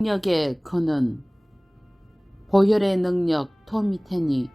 능력에 그는 보혈의 능력 토미테니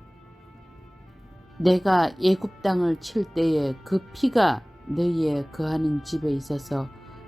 내가 예굽 땅을 칠 때에 그 피가 너희의 거하는 집에 있어서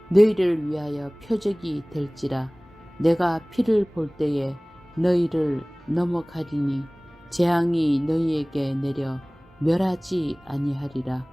너희를 위하여 표적이 될지라. 내가 피를 볼 때에 너희를 넘어가리니 재앙이 너희에게 내려 멸하지 아니하리라.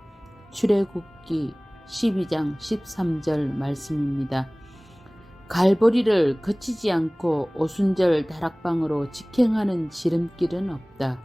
출애굽기 12장 13절 말씀입니다. 갈보리를 거치지 않고 오순절 다락방으로 직행하는 지름길은 없다.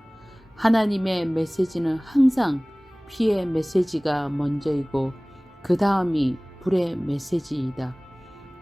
하나님의 메시지는 항상 피의 메시지가 먼저이고 그 다음이 불의 메시지이다.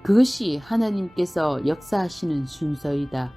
그것이 하나님께서 역사하시는 순서이다.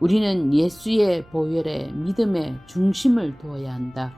우리는 예수의 보혈에 믿음의 중심을 두어야 한다.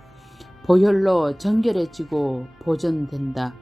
보혈로 정결해지고 보존된다.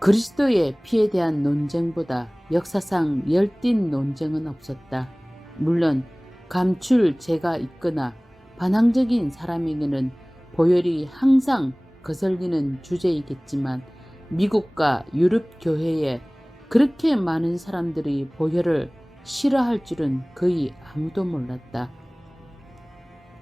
그리스도의 피에 대한 논쟁보다 역사상 열띤 논쟁은 없었다. 물론 감출 죄가 있거나 반항적인 사람에게는 보혈이 항상 거슬리는 주제이겠지만 미국과 유럽 교회에 그렇게 많은 사람들이 보혈을 싫어할 줄은 거의 아무도 몰랐다.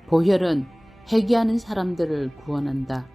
보혈은 회개하는 사람들을 구원한다.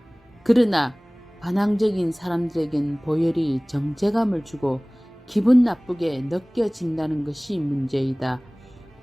그러나 반항적인 사람들에겐 보혈이 정제감을 주고 기분 나쁘게 느껴진다는 것이 문제이다.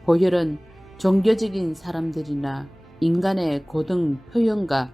보혈은 종교적인 사람들이나 인간의 고등 표현과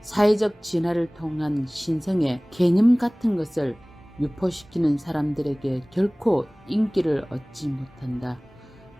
사회적 진화를 통한 신성의 개념 같은 것을 유포시키는 사람들에게 결코 인기를 얻지 못한다.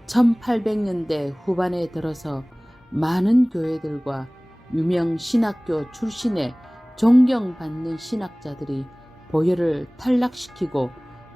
1800년대 후반에 들어서 많은 교회들과 유명 신학교 출신의 존경받는 신학자들이 보혈을 탈락시키고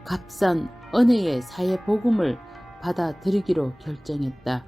값싼 은혜의 사회 복음을 받아들이기로 결정했다.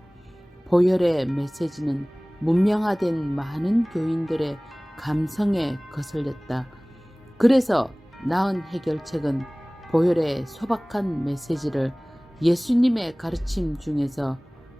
보혈의 메시지는 문명화된 많은 교인들의 감성에 거슬렸다. 그래서 나은 해결책은 보혈의 소박한 메시지를 예수님의 가르침 중에서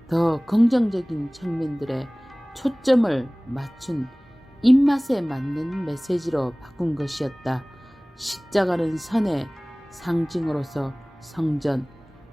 더 긍정적인 측면들에 초점을 맞춘 입맛에 맞는 메시지로 바꾼 것이었다. 십자가는 선의 상징으로서 성전,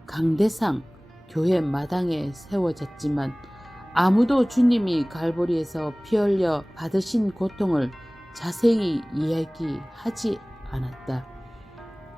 강대상, 교회 마당에 세워졌지만 아무도 주님이 갈보리에서 피 흘려 받으신 고통을 자세히 이야기하지 않았다.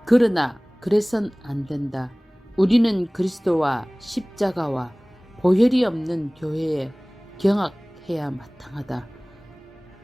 그러나 그래선 안 된다. 우리는 그리스도와 십자가와 보혈이 없는 교회에 경악해야 마땅하다.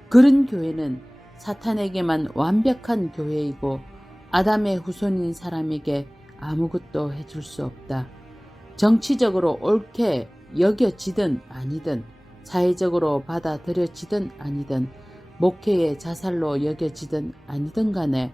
그런 교회는 사탄에게만 완벽한 교회이고 아담의 후손인 사람에게 아무것도 해줄 수 없다. 정치적으로 옳게 여겨지든 아니든 사회적으로 받아들여지든 아니든 목회의 자살로 여겨지든 아니든 간에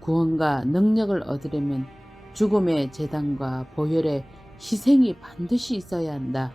구원과 능력을 얻으려면 죽음의 재단과 보혈의 희생이 반드시 있어야 한다.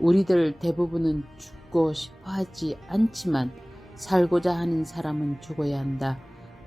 우리들 대부분은 죽고 싶어 하지 않지만 살고자 하는 사람은 죽어야 한다.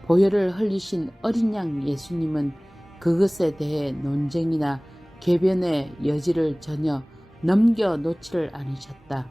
보혈을 흘리신 어린 양 예수님은 그것에 대해 논쟁이나 개변의 여지를 전혀 넘겨 놓지를 않으셨다.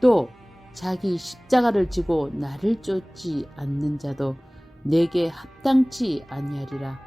또 자기 십자가를 지고 나를 쫓지 않는 자도 내게 합당치 아니하리라.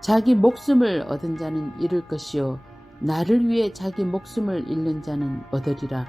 자기 목숨을 얻은 자는 잃을 것이요 나를 위해 자기 목숨을 잃는 자는 얻으리라.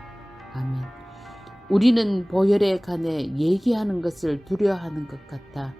아멘. 우리는 보혈에 관해 얘기하는 것을 두려워하는 것 같아.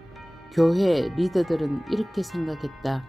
교회 리더들은 이렇게 생각했다.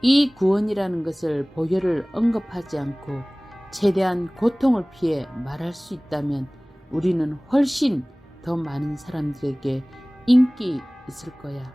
이 구원이라는 것을 보혈을 언급하지 않고 최대한 고통을 피해 말할 수 있다면 우리는 훨씬 더 많은 사람들에게 인기 있을 거야.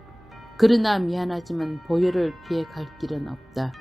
그러나 미안하지만 보혈을 피해 갈 길은 없다.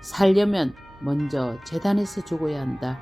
살려면 먼저 재단에서 죽어야 한다.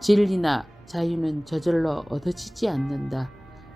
진리나 자유는 저절로 얻어지지 않는다.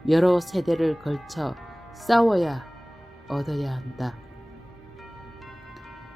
여러 세대를 걸쳐 싸워야 얻어야 한다.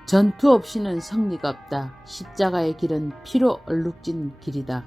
전투 없이는 승리가 없다. 십자가의 길은 피로 얼룩진 길이다.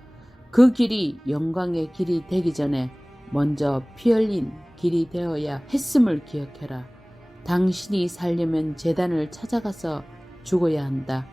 그 길이 영광의 길이 되기 전에 먼저 피 흘린 길이 되어야 했음을 기억해라. 당신이 살려면 재단을 찾아가서 죽어야 한다.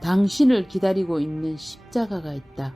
당신을 기다리고 있는 십자가가 있다.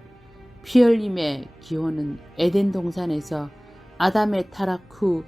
피 흘림의 기원은 에덴 동산에서 아담의 타락 후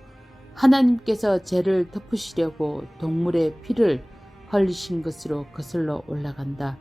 하나님께서 죄를 덮으시려고 동물의 피를 흘리신 것으로 거슬러 올라간다.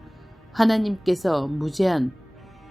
하나님께서 무제한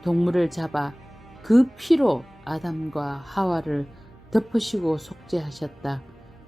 동물을 잡아 그 피로 아담과 하와를 덮으시고 속죄하셨다.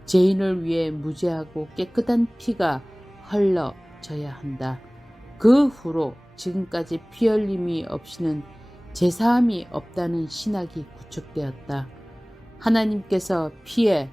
죄인을 위해 무죄하고 깨끗한 피가 흘러져야 한다. 그 후로 지금까지 피 흘림이 없이는 제사함이 없다는 신학이 구축되었다. 하나님께서 피에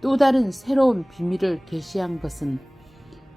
또 다른 새로운 비밀을 계시한 것은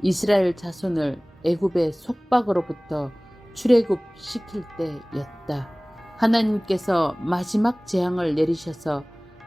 이스라엘 자손을 애굽의 속박으로부터 출애굽시킬 때였다. 하나님께서 마지막 재앙을 내리셔서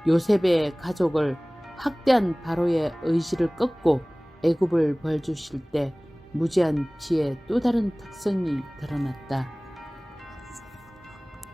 요셉의 가족을 학대한 바로의 의지를 꺾고 애굽을 벌주실 때 무제한 피의 또 다른 특성이 드러났다.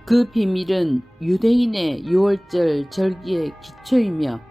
그 비밀은 유대인의 6월절 절기의 기초이며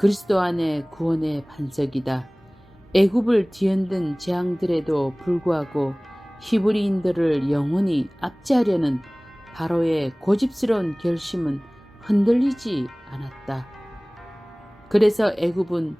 그리스도 안의 구원의 반석이다. 애굽을 뒤흔든 재앙들에도 불구하고 히브리인들을 영원히 압제하려는 바로의 고집스러운 결심은 흔들리지 않았다. 그래서 애굽은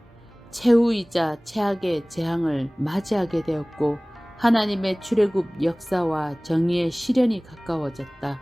최후이자 최악의 재앙을 맞이하게 되었고 하나님의 출애굽 역사와 정의의 실현이 가까워졌다.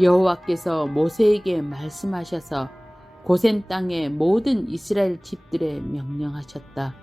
여호와께서 모세에게 말씀하셔서 고센 땅의 모든 이스라엘 집들에 명령하셨다.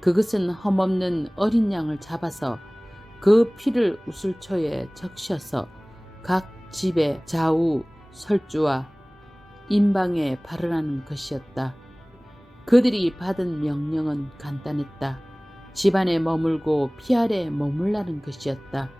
그것은 험없는 어린 양을 잡아서 그 피를 우슬초에 적셔서 각 집의 좌우 설주와 인방에 바르라는 것이었다. 그들이 받은 명령은 간단했다. 집안에 머물고 피 아래 머물라는 것이었다.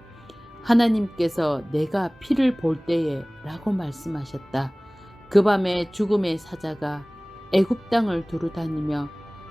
하나님께서 내가 피를 볼 때에 라고 말씀하셨다. 그 밤에 죽음의 사자가 애굽 땅을 두루 다니며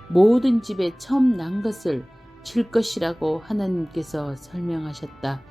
모든 집에 처음 난 것을 칠 것이라고 하나님께서 설명하셨다.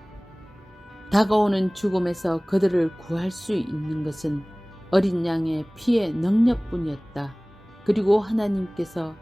다가오는 죽음에서 그들을 구할 수 있는 것은 어린 양의 피의 능력뿐이었다. 그리고 하나님께서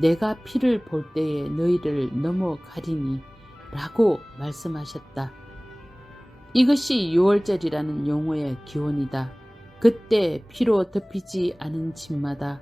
내가 피를 볼 때에 너희를 넘어가리니 라고 말씀하셨다. 이것이 6월절이라는 용어의 기원이다. 그때 피로 덮이지 않은 집마다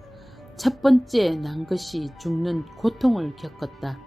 첫 번째 난 것이 죽는 고통을 겪었다.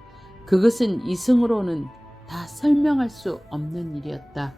그것은 이승으로는 다 설명할 수 없는 일이었다.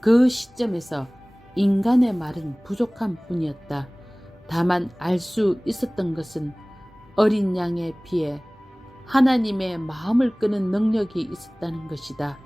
그 시점에서 인간의 말은 부족한 뿐이었다. 다만 알 수 있었던 것은 어린 양의 피에 하나님의 마음을 끄는 능력이 있었다는 것이다.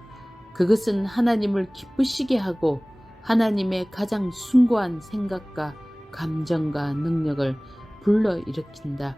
그것은 하나님을 기쁘시게 하고 하나님의 가장 숭고한 생각과 감정과 능력을 불러일으킨다.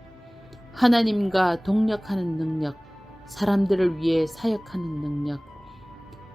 하나님과 동력하는 능력, 사람들을 위해 사역하는 능력,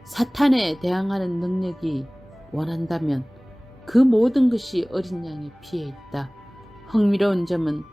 사탄에 대항하는 능력이 원한다면 그 모든 것이 어린 양의 피에 있다. 흥미로운 점은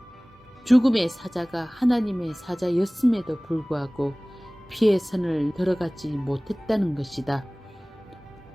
죽음의 사자가 하나님의 사자였음에도 불구하고 피의 선을 들어가지 못했다는 것이다.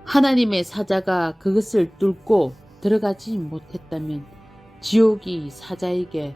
하나님의 사자가 그것을 뚫고 들어가지 못했다면 지옥이 사자에게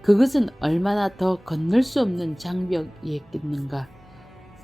그것은 얼마나 더 건널 수 없는 장벽이었겠는가.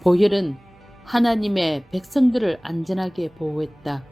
보혈은 하나님의 백성들을 안전하게 보호했다.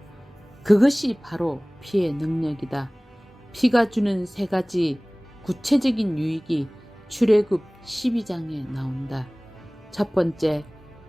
그것이 바로 피의 능력이다. 피가 주는 세 가지 구체적인 유익이 출애굽 12장에 나온다. 첫 번째,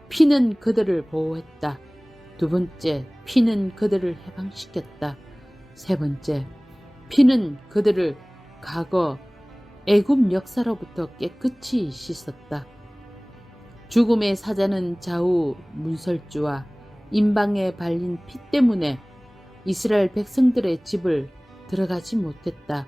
피는 그들을 보호했다. 두 번째, 피는 그들을 해방시켰다. 세 번째, 피는 그들을 과거 애굽 역사로부터 깨끗이 씻었다. 죽음의 사자는 좌우 문설주와 임방에 발린 피 때문에 이스라엘 백성들의 집을 들어가지 못했다.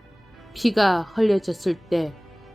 피가 흘려졌을 때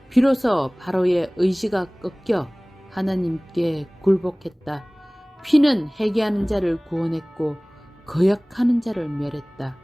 비로소 바로의 의지가 꺾여 하나님께 굴복했다. 피는 회개하는 자를 구원했고 거역하는 자를 멸했다.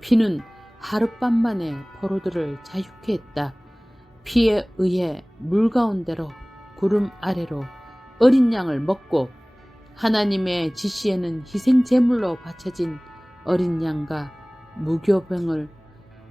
피는 하룻밤 만에 포로들을 자유케 했다. 피에 의해 물 가운데로 구름 아래로 어린 양을 먹고 하나님의 지시에는 희생 제물로 바쳐진 어린 양과 무교병을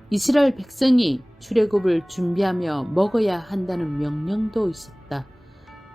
이스라엘 백성이 출애굽을 준비하며 먹어야 한다는 명령도 있었다.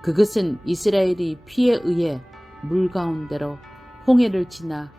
그것은 이스라엘이 피에 의해 물 가운데로 홍해를 지나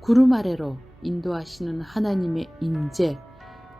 구름 아래로 인도하시는 하나님의 인재,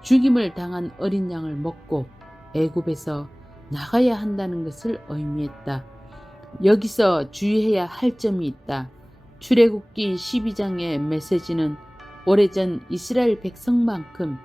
죽임을 당한 어린 양을 먹고 애굽에서 나가야 한다는 것을 의미했다. 여기서 주의해야 할 점이 있다. 출애굽기 12장의 메시지는 오래전 이스라엘 백성만큼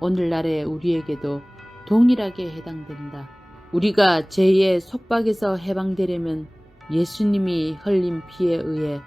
오늘날의 우리에게도 동일하게 해당된다. 우리가 죄의 속박에서 해방되려면 예수님이 흘린 피에 의해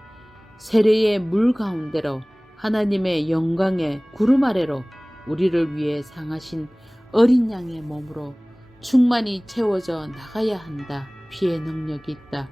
세례의 물 가운데로 하나님의 영광의 구름 아래로 우리를 위해 상하신 어린 양의 몸으로 충만히 채워져 나가야 한다. 피의 능력이 있다.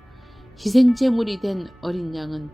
희생제물이 된 어린 양은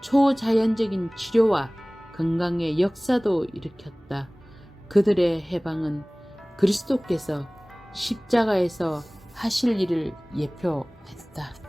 초자연적인 치료와 건강의 역사도 일으켰다. 그들의 해방은 그리스도께서 십자가에서 하실 일을 예표했다.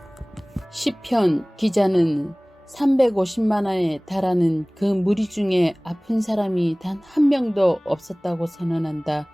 시편 기자는 350만 원에 달하는 그 무리 중에 아픈 사람이 단 한 명도 없었다고 선언한다.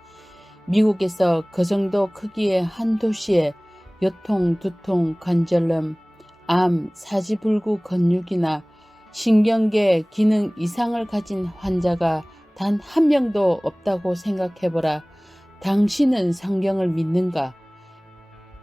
미국에서 그 정도 크기의 한 도시에 요통, 두통, 관절염, 암, 사지불구 건육이나 신경계 기능 이상을 가진 환자가 단 한 명도 없다고 생각해보라. 당신은 성경을 믿는가?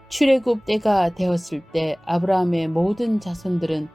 출애굽 때가 되었을 때 아브라함의 모든 자손들은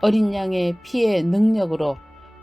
어린 양의 피의 능력으로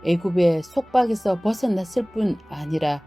애굽의 속박에서 벗어났을 뿐 아니라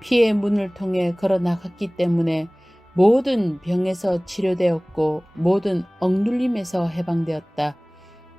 피의 문을 통해 걸어 나갔기 때문에 모든 병에서 치료되었고 모든 억눌림에서 해방되었다.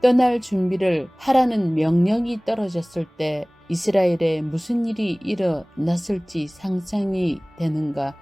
떠날 준비를 하라는 명령이 떨어졌을 때 이스라엘에 무슨 일이 일어났을지 상상이 되는가?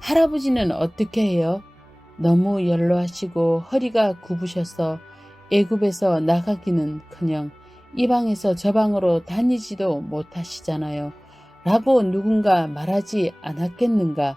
할아버지는 어떻게 해요? 너무 연로하시고 허리가 굽으셔서 애굽에서 나가기는 커녕 이 방에서 저 방으로 다니지도 못하시잖아요. 라고 누군가 말하지 않았겠는가?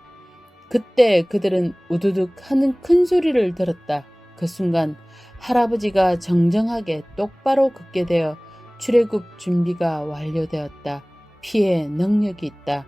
그때 그들은 우두둑 하는 큰 소리를 들었다. 그 순간 할아버지가 정정하게 똑바로 걷게 되어 출애굽 준비가 완료되었다. 피에 능력이 있다.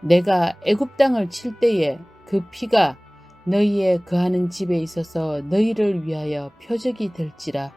내가 애굽 땅을 칠 때에 그 피가 너희의 거하는 집에 있어서 너희를 위하여 표적이 될지라.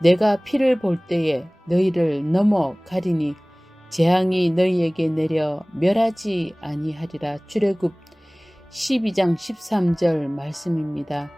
내가 피를 볼 때에 너희를 넘어 가리니 재앙이 너희에게 내려 멸하지 아니하리라. 출애굽 12장 13절 말씀입니다.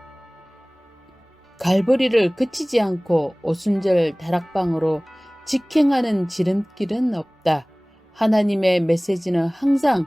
갈보리를 그치지 않고 오순절 다락방으로 직행하는 지름길은 없다. 하나님의 메시지는 항상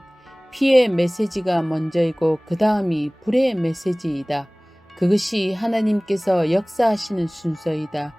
피의 메시지가 먼저이고 그 다음이 불의 메시지이다. 그것이 하나님께서 역사하시는 순서이다.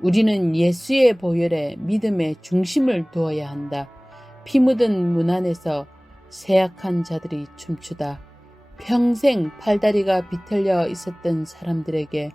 우리는 예수의 보혈에 믿음의 중심을 두어야 한다. 피 묻은 문 안에서 세약한 자들이 춤추다. 평생 팔다리가 비틀려 있었던 사람들에게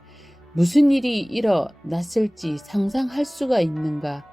무슨 일이 일어났을지 상상할 수가 있는가?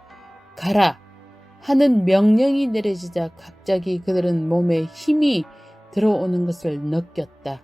가라! 하는 명령이 내려지자 갑자기 그들은 몸에 힘이 들어오는 것을 느꼈다.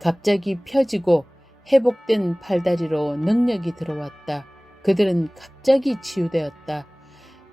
갑자기 펴지고 회복된 팔다리로 능력이 들어왔다. 그들은 갑자기 치유되었다.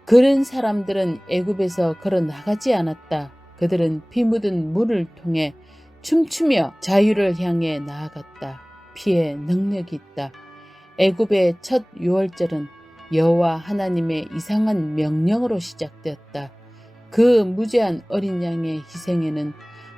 그런 사람들은 애굽에서 걸어 나가지 않았다. 그들은 피 묻은 물을 통해 춤추며 자유를 향해 나아갔다. 피에 능력이 있다. 애굽의 첫 유월절은 여호와 하나님의 이상한 명령으로 시작되었다. 그 무죄한 어린 양의 희생에는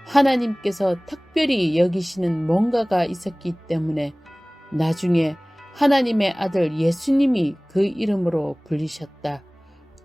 하나님께서 특별히 여기시는 뭔가가 있었기 때문에 나중에 하나님의 아들 예수님이 그 이름으로 불리셨다.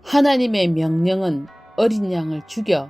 하나님의 명령은 어린 양을 죽여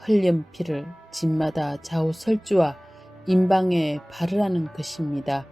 흘린 피를 집마다 좌우 설주와 임방에 바르라는 것입니다.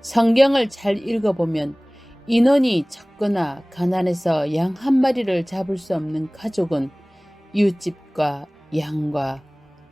성경을 잘 읽어보면 인원이 적거나 가난해서 양 한 마리를 잡을 수 없는 가족은 이웃집과 양과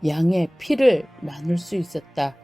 양의 피를 나눌 수 있었다.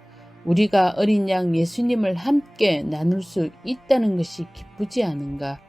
우리가 어린 양 예수님을 함께 나눌 수 있다는 것이 기쁘지 않은가?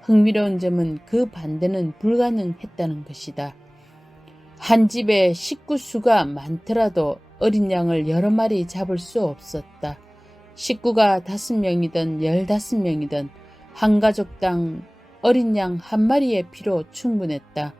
흥미로운 점은 그 반대는 불가능했다는 것이다. 한 집에 식구 수가 많더라도 어린 양을 여러 마리 잡을 수 없었다. 식구가 다섯 명이든 열다섯 명이든 한 가족당 어린 양 한 마리의 피로 충분했다.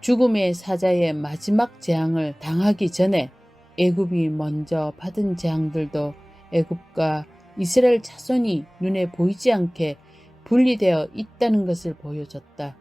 죽음의 사자의 마지막 재앙을 당하기 전에 애굽이 먼저 받은 재앙들도 애굽과 이스라엘 자손이 눈에 보이지 않게 분리되어 있다는 것을 보여줬다.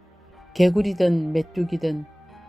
개구리든 메뚜기든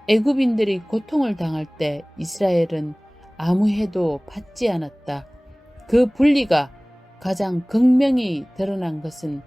애굽인들이 고통을 당할 때 이스라엘은 아무 해도 받지 않았다. 그 분리가 가장 극명히 드러난 것은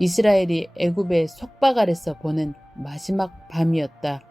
이스라엘이 애굽의 속박 아래서 보낸 마지막 밤이었다.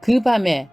그 밤에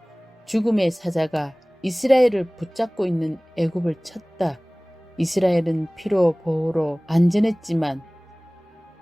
죽음의 사자가 이스라엘을 붙잡고 있는 애굽을 쳤다. 이스라엘은 피로 보호로 안전했지만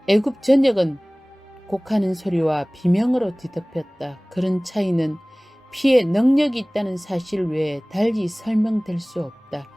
애굽 전역은 곡하는 소리와 비명으로 뒤덮였다. 그런 차이는 피에 능력이 있다는 사실 외에 달리 설명될 수 없다.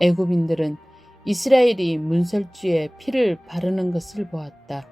애굽인들은 이스라엘이 문설주에 피를 바르는 것을 보았다.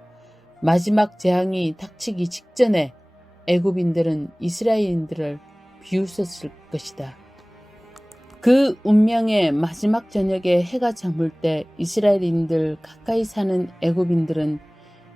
마지막 재앙이 닥치기 직전에 애굽인들은 이스라엘인들을 비웃었을 것이다. 그 운명의 마지막 저녁에 해가 저물 때 이스라엘인들 가까이 사는 애굽인들은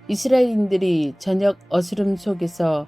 이스라엘인들이 저녁 어스름 속에서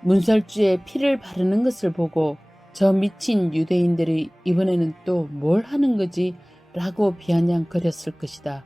문설주에 피를 바르는 것을 보고 저 미친 유대인들이 이번에는 또 뭘 하는 거지? 라고 비아냥거렸을 것이다.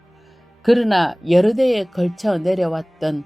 그러나 여러 대에 걸쳐 내려왔던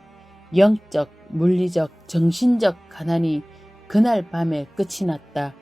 영적, 물리적, 정신적 가난이 그날 밤에 끝이 났다.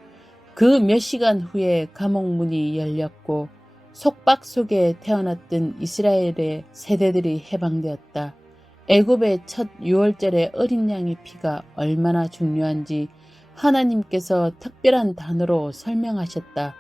그 몇 시간 후에 감옥 문이 열렸고 속박 속에 태어났던 이스라엘의 세대들이 해방되었다. 애굽의 첫 6월절의 어린 양의 피가 얼마나 중요한지 하나님께서 특별한 단어로 설명하셨다.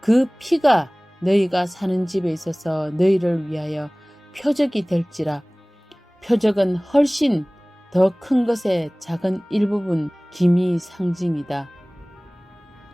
그 피가 너희가 사는 집에 있어서 너희를 위하여 표적이 될지라. 표적은 훨씬 더 큰 것의 작은 일부분 기미 상징이다.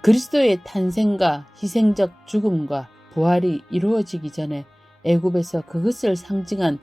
그리스도의 탄생과 희생적 죽음과 부활이 이루어지기 전에 애굽에서 그것을 상징한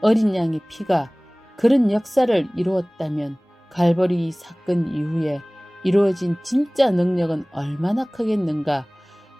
어린 양의 피가 그런 역사를 이루었다면 갈보리 사건 이후에 이루어진 진짜 능력은 얼마나 크겠는가.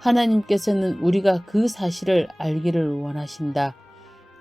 하나님께서는 우리가 그 사실을 알기를 원하신다.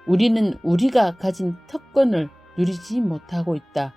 우리는 우리가 가진 특권을 누리지 못하고 있다.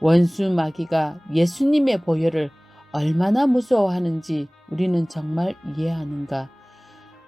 원수 마귀가 예수님의 보혈을 얼마나 무서워하는지 우리는 정말 이해하는가?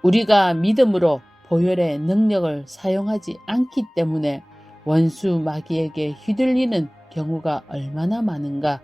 우리가 믿음으로 보혈의 능력을 사용하지 않기 때문에 원수 마귀에게 휘둘리는 경우가 얼마나 많은가?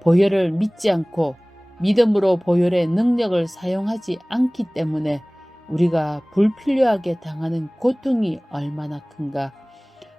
보혈을 믿지 않고 믿음으로 보혈의 능력을 사용하지 않기 때문에 우리가 불필요하게 당하는 고통이 얼마나 큰가.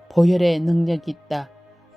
보혈의 능력이 있다.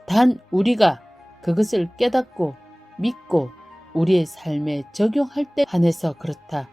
단 우리가 그것을 깨닫고 믿고 우리의 삶에 적용할 때 한해서 그렇다.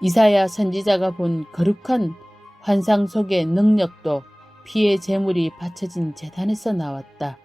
이사야 선지자가 본 거룩한 환상 속의 능력도 피의 제물이 바쳐진 재단에서 나왔다.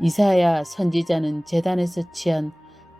이사야 선지자는 재단에서 취한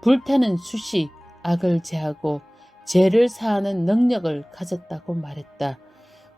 불타는 숯이 악을 제하고 죄를 사하는 능력을 가졌다고 말했다.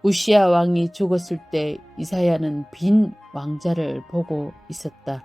우시아 왕이 죽었을 때 이사야는 빈 왕자를 보고 있었다.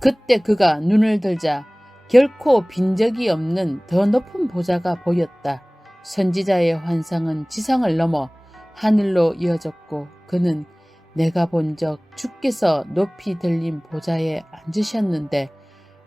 그때 그가 눈을 들자 결코 빈 적이 없는 더 높은 보좌가 보였다. 선지자의 환상은 지상을 넘어 하늘로 이어졌고 그는 내가 본 적 주께서 높이 들린 보좌에 앉으셨는데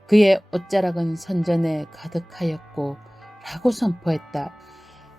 그의 옷자락은 선전에 가득하였고 라고 선포했다.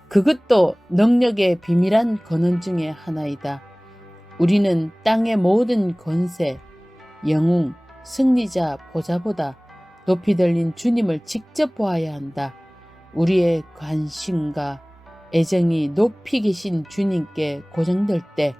그것도 능력의 비밀한 권한 중의 하나이다. 우리는 땅의 모든 권세, 영웅, 승리자 보좌보다 높이 들린 주님을 직접 보아야 한다. 우리의 관심과 애정이 높이 계신 주님께 고정될 때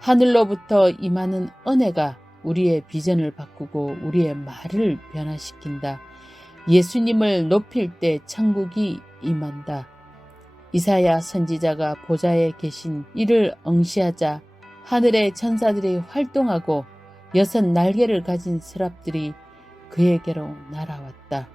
하늘로부터 임하는 은혜가 우리의 비전을 바꾸고 우리의 말을 변화시킨다. 예수님을 높일 때 천국이 임한다. 이사야 선지자가 보좌에 계신 이를 응시하자 하늘의 천사들이 활동하고 여섯 날개를 가진 스랍들이 그에게로 날아왔다.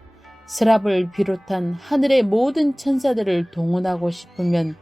스랍을 비롯한 하늘의 모든 천사들을 동원하고 싶으면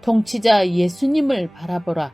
통치자 예수님을 바라보라.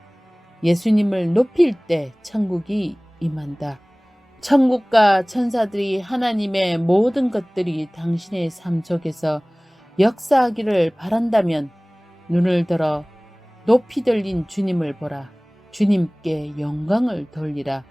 예수님을 높일 때 천국이 임한다. 천국과 천사들이 하나님의 모든 것들이 당신의 삶 속에서 역사하기를 바란다면 눈을 들어 높이 들린 주님을 보라. 주님께 영광을 돌리라.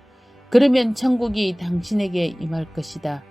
그러면 천국이 당신에게 임할 것이다.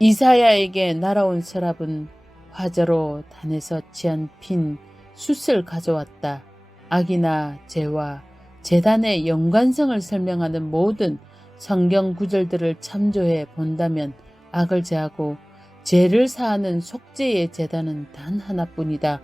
이사야에게 날아온 서랍은 화저로 단에서 취한 핀 숯을 가져왔다. 악이나 죄와 재단의 연관성을 설명하는 모든 성경 구절들을 참조해 본다면 악을 제하고 죄를 사하는 속죄의 재단은 단 하나뿐이다.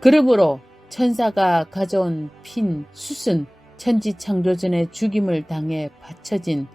그러므로 천사가 가져온 핀 숯은 천지 창조전에 죽임을 당해 바쳐진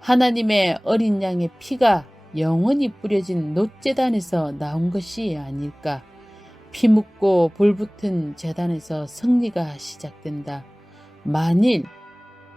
하나님의 어린 양의 피가 영원히 뿌려진 노재단에서 나온 것이 아닐까. 피 묻고 불 붙은 재단에서 승리가 시작된다. 만일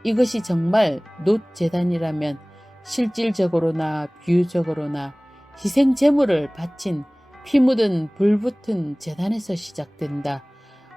이것이 정말 노재단이라면 실질적으로나 비유적으로나 희생 제물을 바친 피 묻은 불 붙은 재단에서 시작된다.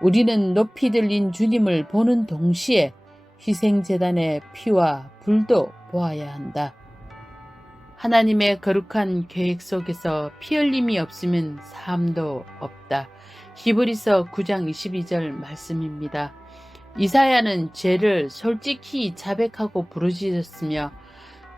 우리는 높이 들린 주님을 보는 동시에 희생 재단의 피와 불도 보아야 한다. 하나님의 거룩한 계획 속에서 피 흘림이 없으면 삶도 없다. 히브리서 9장 22절 말씀입니다. 이사야는 죄를 솔직히 자백하고 부르짖었으며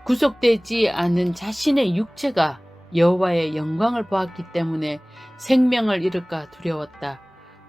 구속되지 않은 자신의 육체가 여호와의 영광을 보았기 때문에 생명을 잃을까 두려웠다.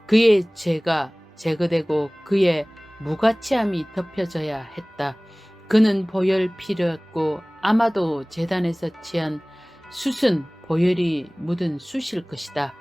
그의 죄가 제거되고 그의 무가치함이 덮여져야 했다. 그는 보혈 피였고 아마도 재단에서 취한 숯은 보혈이 묻은 숯일 것이다.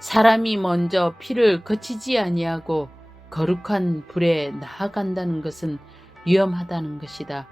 사람이 먼저 피를 거치지 아니하고 거룩한 불에 나아간다는 것은 위험하다는 것이다.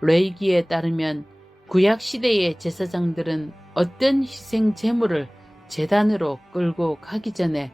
레이기에 따르면 구약 시대의 제사장들은 어떤 희생 제물을 재단으로 끌고 가기 전에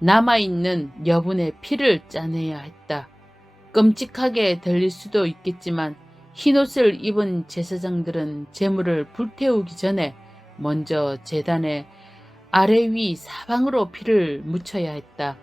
남아있는 여분의 피를 짜내야 했다. 끔찍하게 들릴 수도 있겠지만 흰옷을 입은 제사장들은 제물을 불태우기 전에 먼저 재단에 아래 위 사방으로 피를 묻혀야 했다.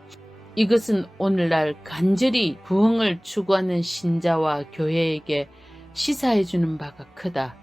이것은 오늘날 간절히 부흥을 추구하는 신자와 교회에게 시사해주는 바가 크다.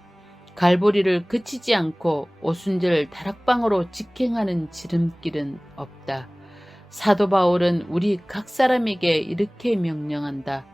갈보리를 그치지 않고 오순절 다락방으로 직행하는 지름길은 없다. 사도 바울은 우리 각 사람에게 이렇게 명령한다.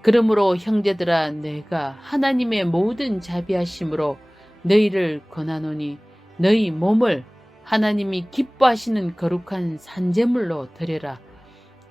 그러므로 형제들아 내가 하나님의 모든 자비하심으로 너희를 권하노니 너희 몸을 하나님이 기뻐하시는 거룩한 산재물로 드려라.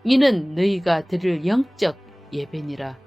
이는 너희가 드릴 영적 예배니라.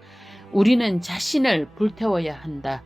우리는 자신을 불태워야 한다.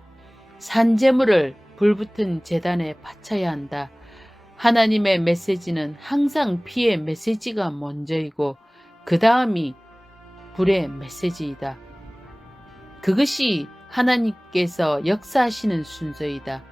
산재물을 불붙은 재단에 바쳐야 한다. 하나님의 메시지는 항상 피의 메시지가 먼저이고 그 다음이 불의 메시지이다. 그것이 하나님께서 역사하시는 순서이다.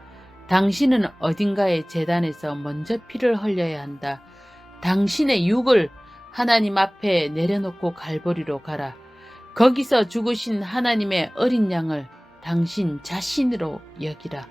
당신은 어딘가의 재단에서 먼저 피를 흘려야 한다. 당신의 육을 하나님 앞에 내려놓고 갈보리로 가라. 거기서 죽으신 하나님의 어린 양을 당신 자신으로 여기라.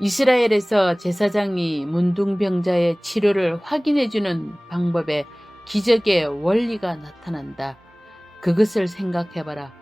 이스라엘에서 제사장이 문둥병자의 치료를 확인해주는 방법에 기적의 원리가 나타난다. 그것을 생각해봐라.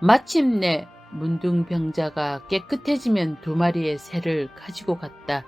마침내 문둥병자가 깨끗해지면 두 마리의 새를 가지고 갔다.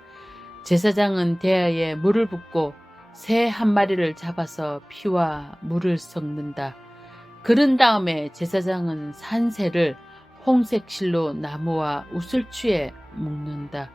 제사장은 대야에 물을 붓고 새 한 마리를 잡아서 피와 물을 섞는다. 그런 다음에 제사장은 산새를 홍색 실로 나무와 우슬추에 묶는다.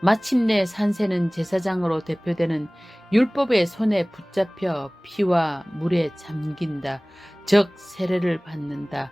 마침내 산새는 제사장으로 대표되는 율법의 손에 붙잡혀 피와 물에 잠긴다. 즉 세례를 받는다.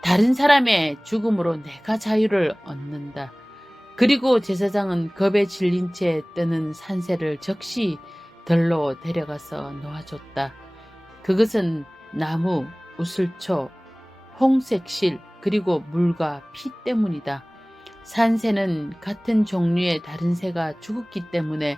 다른 사람의 죽음으로 내가 자유를 얻는다. 그리고 제사장은 겁에 질린 채 뜨는 산새를 적시 덜로 데려가서 놓아줬다. 그것은 나무, 우슬초, 홍색실, 그리고 물과 피 때문이다. 산새는 같은 종류의 다른 새가 죽었기 때문에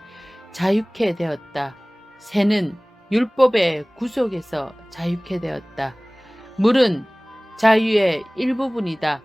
자유케 되었다. 새는 율법의 구속에서 자유케 되었다. 물은 자유의 일부분이다.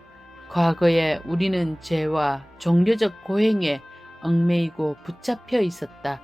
과거에 우리는 죄와 종교적 고행에 얽매이고 붙잡혀 있었다.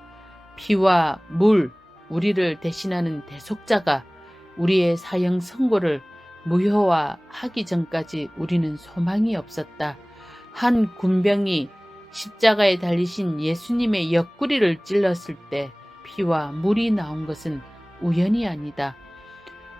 피와 물, 우리를 대신하는 대속자가 우리의 사형 선고를 무효화하기 전까지 우리는 소망이 없었다. 한 군병이 십자가에 달리신 예수님의 옆구리를 찔렀을 때 피와 물이 나온 것은 우연이 아니다.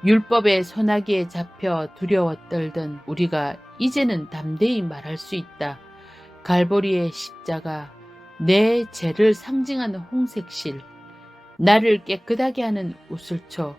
율법의 소나기에 잡혀 두려워 떨던 우리가 이제는 담대히 말할 수 있다. 갈보리의 십자가, 내 죄를 상징하는 홍색실, 나를 깨끗하게 하는 우슬초,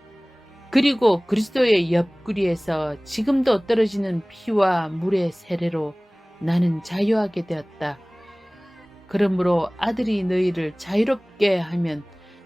그리고 그리스도의 옆구리에서 지금도 떨어지는 피와 물의 세례로 나는 자유하게 되었다. 그러므로 아들이 너희를 자유롭게 하면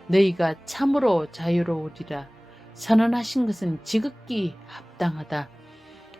너희가 참으로 자유로우리라. 선언하신 것은 지극히 합당하다.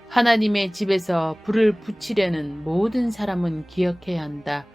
하나님의 집에서 불을 붙이려는 모든 사람은 기억해야 한다.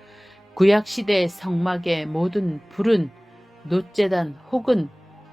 구약시대 성막의 모든 불은 노재단 혹은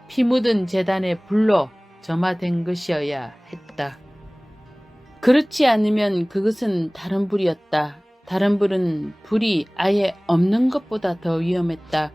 피 묻은 재단의 불로 점화된 것이어야 했다. 그렇지 않으면 그것은 다른 불이었다. 다른 불은 불이 아예 없는 것보다 더 위험했다.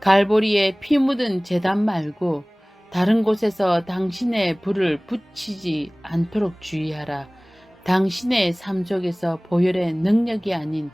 갈보리에 피 묻은 재단 말고 다른 곳에서 당신의 불을 붙이지 않도록 주의하라. 당신의 삶 속에서 보혈의 능력이 아닌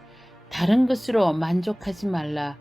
다른 것으로 만족하지 말라.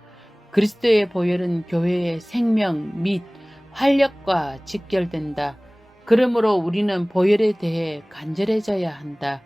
그리스도의 보혈은 교회의 생명 및 활력과 직결된다. 그러므로 우리는 보혈에 대해 간절해져야 한다.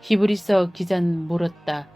히브리서 기자는 물었다.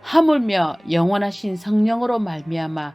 하물며 영원하신 성령으로 말미암아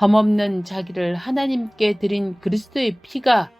험없는 자기를 하나님께 드린 그리스도의 피가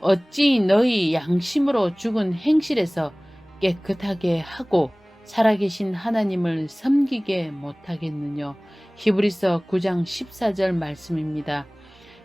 어찌 너희 양심으로 죽은 행실에서 깨끗하게 하고 살아계신 하나님을 섬기게 못하겠느냐. 히브리서 9장 14절 말씀입니다.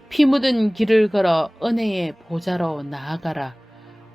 피 묻은 길을 걸어 은혜의 보좌로 나아가라.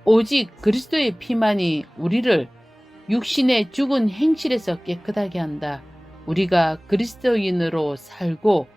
오직 그리스도의 피만이 우리를 육신의 죽은 행실에서 깨끗하게 한다. 우리가 그리스도인으로 살고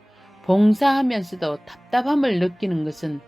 봉사하면서도 답답함을 느끼는 것은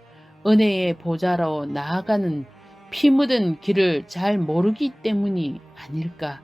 은혜의 보좌로 나아가는 피 묻은 길을 잘 모르기 때문이 아닐까.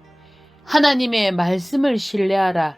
하나님의 말씀을 신뢰하라.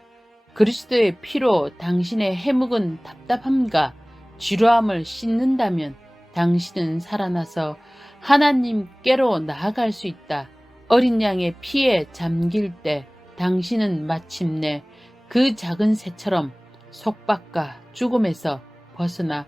그리스도의 피로 당신의 해묵은 답답함과 지루함을 씻는다면 당신은 살아나서 하나님께로 나아갈 수 있다. 어린 양의 피에 잠길 때 당신은 마침내 그 작은 새처럼 속박과 죽음에서 벗어나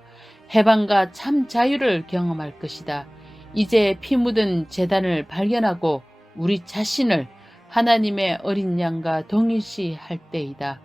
해방과 참 자유를 경험할 것이다. 이제 피 묻은 재단을 발견하고 우리 자신을 하나님의 어린 양과 동일시 할 때이다.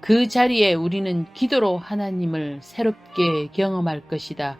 그 자리에 우리는 기도로 하나님을 새롭게 경험할 것이다.